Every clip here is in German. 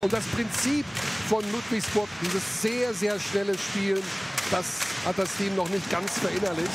Und das Prinzip von Ludwigsburg, dieses sehr, sehr schnelle Spielen, das hat das Team noch nicht ganz verinnerlicht.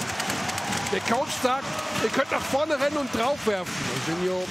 Der Coach sagt, ihr könnt nach vorne rennen und draufwerfen. Eugenio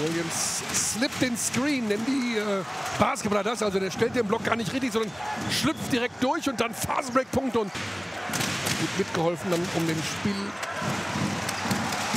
Williams slippt den Screen, nennen die äh, Basketballer das. Also der stellt den Block gar nicht richtig, sondern schlüpft direkt durch und dann Fastbreak-Punkt und gut mitgeholfen, dann, um den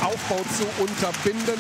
Spielaufbau zu unterbinden.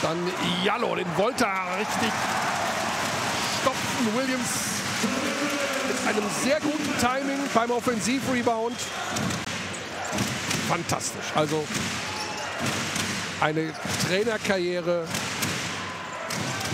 Und dann Jallo, den wollte er richtig stopfen. Williams mit einem sehr guten Timing beim Offensivrebound. Fantastisch. Also eine Trainerkarriere,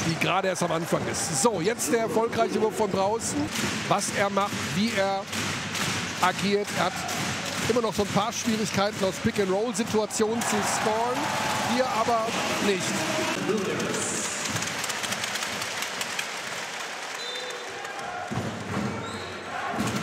die gerade erst am Anfang ist. So, jetzt der erfolgreiche Wurf von draußen. Was er macht, wie er agiert. Er hat immer noch so ein paar Schwierigkeiten aus Pick-and-Roll-Situationen zu scoren. Hier aber nicht.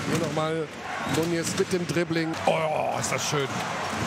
Hier nochmal Nunez mit dem Dribbling. Oh, ist das schön.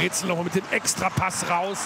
Rätsel nochmal mit dem Extrapass raus.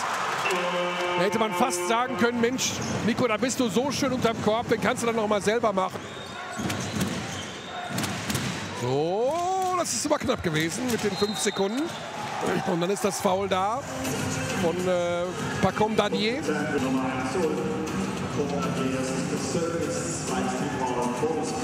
Da hätte man fast sagen können, Mensch, Nico, da bist du so schön unterm Korb, den kannst du dann noch mal selber machen. So, das ist aber knapp gewesen mit den fünf Sekunden. Und dann ist das Foul da von äh, Pacom Dadier.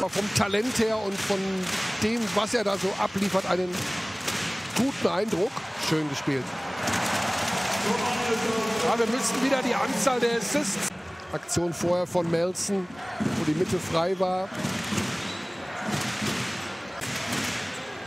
Vom Talent her und von dem, was er da so abliefert, einen guten Eindruck. Schön gespielt. Ja, wir müssen wieder die Anzahl der Assists. Aktion vorher von Melson, wo die Mitte frei war.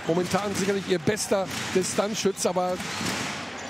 Momentan sicherlich ihr bester Distanzschütze, aber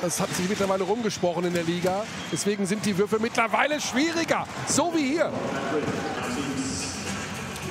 das hat sich mittlerweile rumgesprochen in der Liga. Deswegen sind die Würfe mittlerweile schwieriger. So wie hier.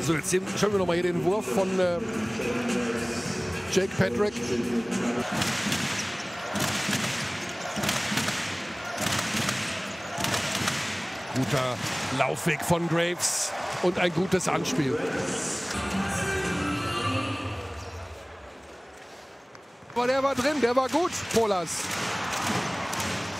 So, jetzt schauen wir noch mal hier den Wurf von äh, Jake Patrick. Guter Laufweg von Graves und ein gutes Anspiel. Aber der war drin, der war gut, Polas.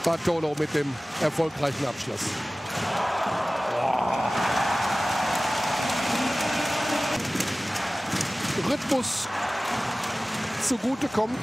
Bartolo mit dem erfolgreichen Abschluss. Rhythmus zugute kommt.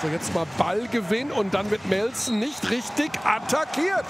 So, jetzt mal Ballgewinn und dann wird Melzen nicht richtig attackiert.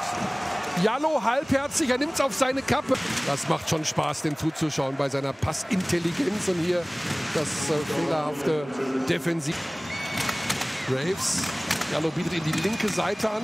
Jallo halbherzig, er nimmt es auf seine Kappe. Das macht schon Spaß, dem zuzuschauen bei seiner Passintelligenz und hier das äh, fehlerhafte Defensiv. Graves. Jallo bietet ihm die linke Seite an.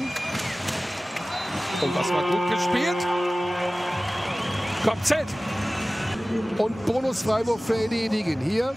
Und das war gut gespielt. Kommt Z. Und Bonus Freiburg für Eddie Edigin. Hier.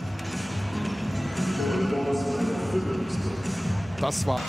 Das war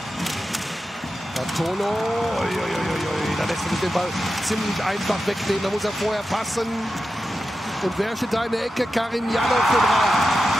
Bartolo. Da lässt er sich den Ball ziemlich einfach wegnehmen. Da muss er vorher passen. Und wer steht da in der Ecke? Karim Jallo für drei.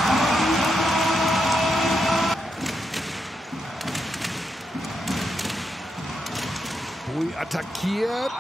Attackiert.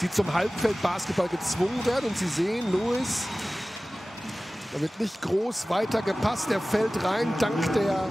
Sie zum Halbfeldbasketball gezwungen werden und Sie sehen, Lewis, da wird nicht groß weiter gepasst. Er fällt rein dank der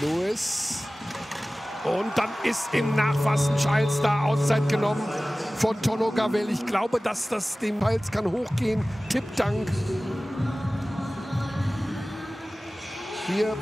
Lewis. Und dann ist im Nachfassen Childs da Auszeit genommen von Tono Gavel. Ich glaube, dass das dem Childs kann hochgehen. Tippdank. Hier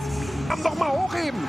am noch mal hochheben.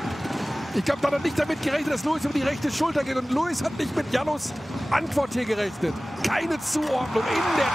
Ich glaube, da hat er nicht damit gerechnet, dass Luis über die rechte Schulter geht. Und Luis hat nicht mit Janos Antwort hier gerechnet. Keine Zuordnung in der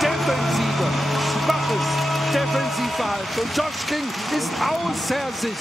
Defensive. Schwaches Defensivverhalten. Und Josh King ist außer sich.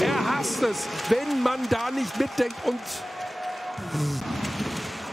Er hasst es, wenn man da nicht mitdenkt. Und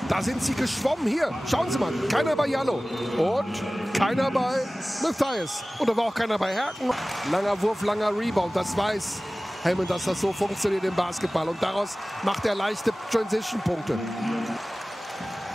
da sind sie geschwommen. Hier, schauen Sie mal. Keiner bei Jallo. Und keiner bei Matthias. Und da war auch keiner bei Herken. Langer Wurf, langer Rebound. Das weiß Hammond, dass das so funktioniert im Basketball. Und daraus macht er leichte Transition-Punkte.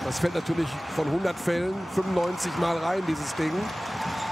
Das fällt natürlich von 100 Fällen 95 Mal rein, dieses Ding.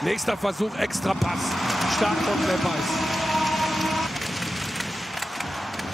Nächster Versuch, extra Pass. Stark von Kleppers.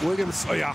Williams, oh ja.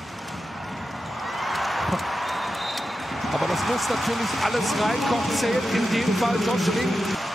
Das muss natürlich alles reinkommen, zählt in dem Fall Josh King.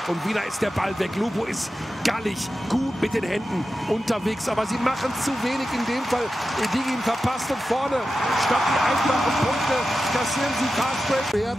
Und wieder ist der Ball weg. Lubo ist gallig, gut mit den Händen unterwegs. Aber sie machen zu wenig in dem Fall. Edigin verpasst und vorne statt die einfachen Punkte kassieren sie Fastbreak.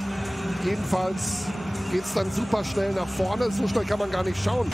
Jedenfalls geht es dann super schnell nach vorne. So schnell kann man gar nicht schauen.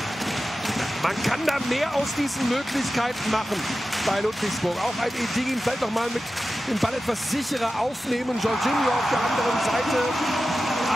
Man kann da mehr aus diesen Möglichkeiten machen bei Ludwigsburg. Auch ein Edigin vielleicht noch mal mit dem Ball etwas sicherer aufnehmen. Jorginho auf der anderen Seite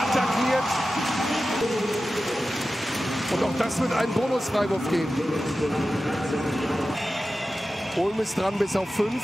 attackiert. Und auch das wird einen Bonusfreiwurf geben. Ulm ist dran bis auf 5.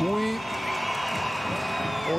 Hui.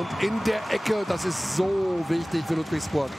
Und in der Ecke, das ist so wichtig für Ludwigsburg.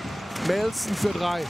Melzen für drei.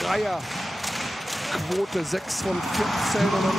Dreier. Quote 6 von 14 und dann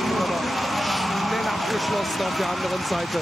schnell abgeschlossen auf der anderen Seite.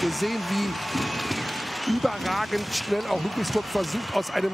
Wir sehen, wie überragend schnell auch Ludwigsburg versucht, aus einem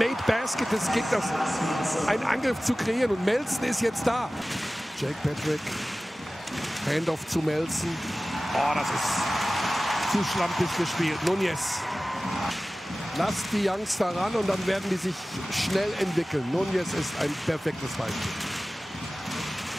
Made Basket des Gegners einen Angriff zu kreieren. Und Melzen ist jetzt da. Jake Patrick. Handoff zu Melzen. Oh, das ist zu schlampig gespielt. Nunez. Lasst die Youngster ran und dann werden die sich schnell entwickeln. Nunez ist ein perfektes Beispiel.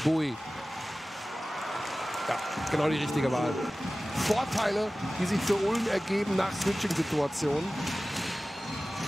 Bui. Ja, genau die richtige Wahl. Vorteile, die sich für Ulm ergeben nach Switching-Situationen.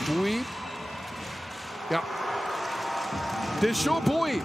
Bui. Ja. Deschaux Bui.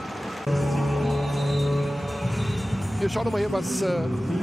Wir schauen mal hier, was äh,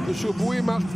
Deschaux Bui macht.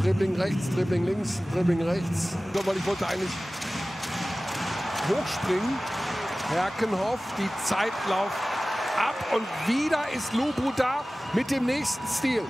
Dribbling rechts, Dribbling links, Dribbling rechts. Ich wollte eigentlich hochspringen. Herkenhoff, die Zeit läuft ab und wieder ist Lubu da mit dem nächsten Stil.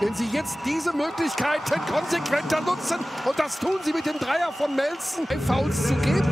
Wenn sie jetzt diese Möglichkeiten konsequenter nutzen und das tun sie mit dem Dreier von Melzen, Fouls zu geben.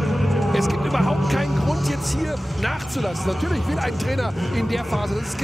Es gibt überhaupt keinen Grund jetzt hier nachzulassen. Natürlich will ein Trainer in der Phase, das ist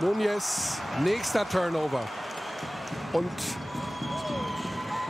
Nunez, nächster Turnover. Und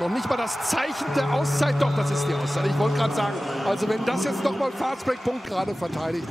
noch nicht mal das Zeichen der Auszeit. Doch, das ist die Auszeit. Ich wollte gerade sagen, also wenn das jetzt nochmal Fastbreak-Punkt gerade verteidigt,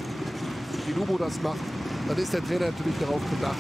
wie Lubo das macht, dann ist der Trainer natürlich darauf bedacht,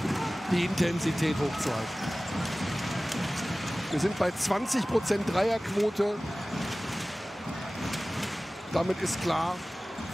die Intensität hochzuhalten. Wir sind bei 20% Dreierquote. Damit ist klar,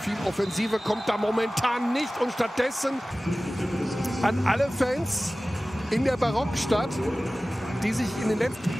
viel Offensive kommt da momentan nicht. Und stattdessen an alle Fans in der Barockstadt, die sich in den letzten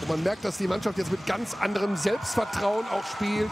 Und man merkt, dass die Mannschaft jetzt mit ganz anderem Selbstvertrauen auch spielt.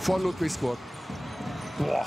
Von Ludwigsburg. Boah.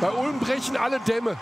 Bei Ulm brechen alle Dämme.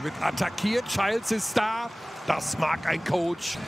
Der wird attackiert. Childs ist da. Das mag ein Coach.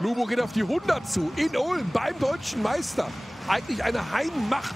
Lubo geht auf die 100 zu. In Ulm beim deutschen Meister. Eigentlich eine Heimmacht.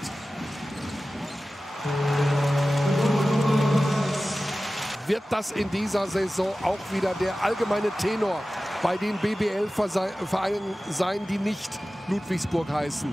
Wird das in dieser Saison auch wieder der allgemeine Tenor bei den BBL-Vereinen sein, die nicht Ludwigsburg heißen?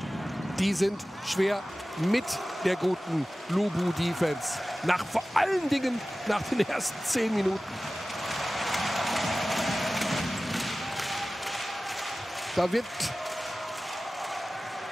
Die sind schwer mit der guten Lubu-Defense. Nach vor allen Dingen nach den ersten zehn Minuten. Da wird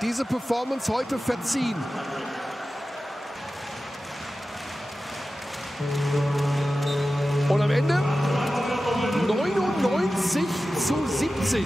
diese Performance heute verziehen. Und am Ende 99 zu 70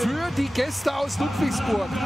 für die Gäste aus Ludwigsburg.